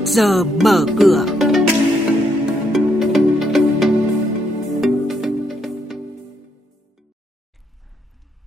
trước giờ mở cửa.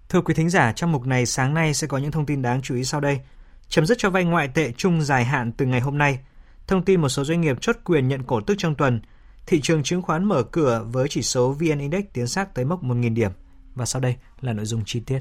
Thưa quý thính giả, trong mục này sáng nay sẽ có những thông tin đáng chú ý sau đây. Chấm dứt cho vay ngoại tệ chung dài hạn từ ngày hôm nay. Thông tin một số doanh nghiệp chốt quyền nhận cổ tức trong tuần. Thị trường chứng khoán mở cửa với chỉ số VN Index tiến sát tới mốc 1.000 điểm. Và sau đây là nội dung chi tiết.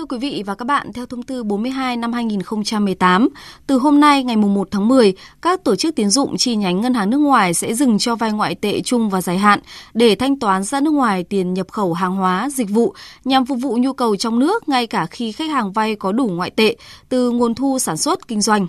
Thưa quý vị và các bạn, theo thông tư 42 năm 2018, từ hôm nay ngày 1 tháng 10, các tổ chức tiến dụng chi nhánh ngân hàng nước ngoài sẽ dừng cho vay ngoại tệ chung và dài hạn để thanh toán ra nước ngoài tiền nhập khẩu hàng hóa, dịch vụ nhằm phục vụ nhu cầu trong nước ngay cả khi khách hàng vay có đủ ngoại tệ từ nguồn thu sản xuất kinh doanh.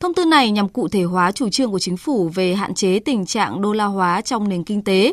Thông tư này nhằm cụ thể hóa chủ trương của chính phủ về hạn chế tình trạng đô la hóa trong nền kinh tế,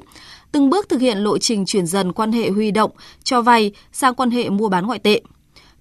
từng bước thực hiện lộ trình chuyển dần quan hệ huy động, cho vay sang quan hệ mua bán ngoại tệ.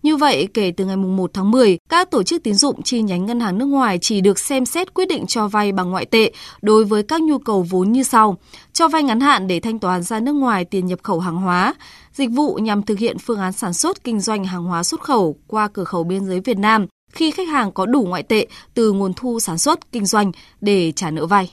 Như vậy, kể từ ngày 1 tháng 10, các tổ chức tín dụng chi nhánh ngân hàng nước ngoài chỉ được xem xét quyết định cho vay bằng ngoại tệ đối với các nhu cầu vốn như sau: cho vay ngắn hạn để thanh toán ra nước ngoài tiền nhập khẩu hàng hóa, dịch vụ nhằm thực hiện phương án sản xuất kinh doanh hàng hóa xuất khẩu qua cửa khẩu biên giới Việt Nam khi khách hàng có đủ ngoại tệ từ nguồn thu sản xuất kinh doanh để trả nợ vay.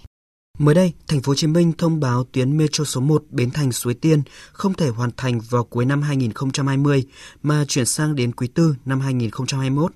Mới đây, thành phố Hồ Chí Minh thông báo tuyến metro số 1 Bến Thành Suối Tiên không thể hoàn thành vào cuối năm 2020 mà chuyển sang đến quý tư năm 2021.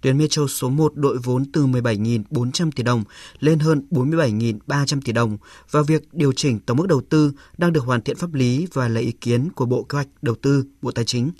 Tuyến metro số 1 đội vốn từ 17.400 tỷ đồng lên hơn 47.300 tỷ đồng và việc điều chỉnh tổng mức đầu tư đang được hoàn thiện pháp lý và lấy ý kiến của Bộ Kế hoạch Đầu tư, Bộ Tài chính.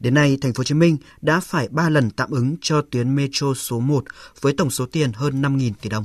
Đến nay, thành phố Hồ Chí Minh đã phải 3 lần tạm ứng cho tuyến metro số 1 với tổng số tiền hơn 5.000 tỷ đồng.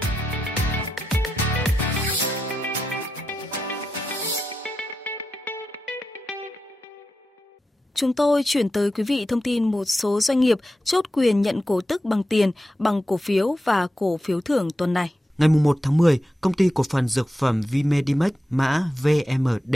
Chúng tôi chuyển tới quý vị thông tin một số doanh nghiệp chốt quyền nhận cổ tức bằng tiền, bằng cổ phiếu và cổ phiếu thưởng tuần này. Ngày 1 tháng 10, công ty cổ phần dược phẩm Vimedimax mã VMD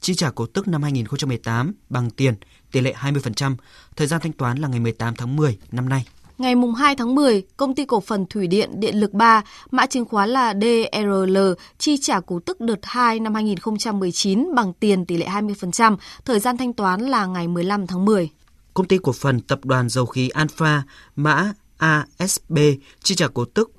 chi trả cổ tức năm 2018 bằng tiền, tỷ lệ 20%, thời gian thanh toán là ngày 18 tháng 10 năm nay. Ngày 2 tháng 10, công ty cổ phần Thủy điện Điện lực 3, mã chứng khoán là DRL, chi trả cổ tức đợt 2 năm 2019 bằng tiền tỷ lệ 20%, thời gian thanh toán là ngày 15 tháng 10. Công ty cổ phần Tập đoàn Dầu khí Alpha, mã ASB, chi trả cổ tức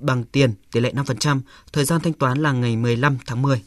bằng tiền tỷ lệ 5%, thời gian thanh toán là ngày 15 tháng 10.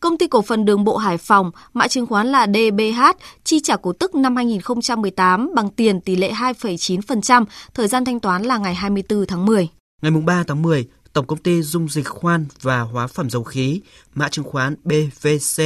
Công ty cổ phần Đường bộ Hải Phòng, mã chứng khoán là DBH, chi trả cổ tức năm 2018 bằng tiền tỷ lệ 2,9%, thời gian thanh toán là ngày 24 tháng 10. Ngày 3 tháng 10, Tổng công ty Dung dịch khoan và hóa phẩm dầu khí, mã chứng khoán BVC,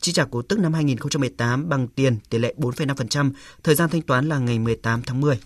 chi trả cổ tức năm 2018 bằng tiền tỷ lệ 4,5%, thời gian thanh toán là ngày 18 tháng 10.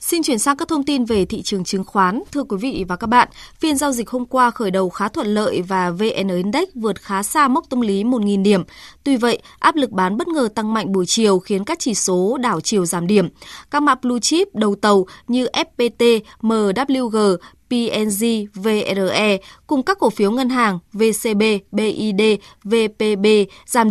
Xin chuyển sang các thông tin về thị trường chứng khoán. Thưa quý vị và các bạn, phiên giao dịch hôm qua khởi đầu khá thuận lợi và VN Index vượt khá xa mốc tâm lý 1.000 điểm. Tuy vậy, áp lực bán bất ngờ tăng mạnh buổi chiều khiến các chỉ số đảo chiều giảm điểm. Các mã blue chip đầu tàu như FPT, MWG, PNG, VRE cùng các cổ phiếu ngân hàng VCB, BID, VPB giảm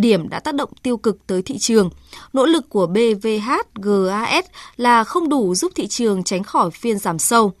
điểm đã tác động tiêu cực tới thị trường. Nỗ lực của BVH, GAS là không đủ giúp thị trường tránh khỏi phiên giảm sâu.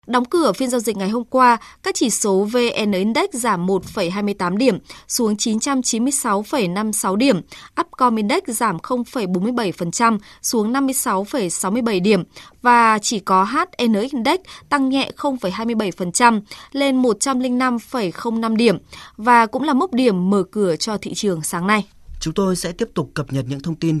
Đóng cửa phiên giao dịch ngày hôm qua, các chỉ số VN Index giảm 1,28 điểm xuống 996,56 điểm, Upcom Index giảm 0,47% xuống 56,67 điểm và chỉ có HN Index tăng nhẹ 0,27% lên 105,05 điểm và cũng là mốc điểm mở cửa cho thị trường sáng nay. Chúng tôi sẽ tiếp tục cập nhật những thông tin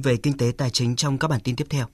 về kinh tế tài chính trong các bản tin tiếp theo.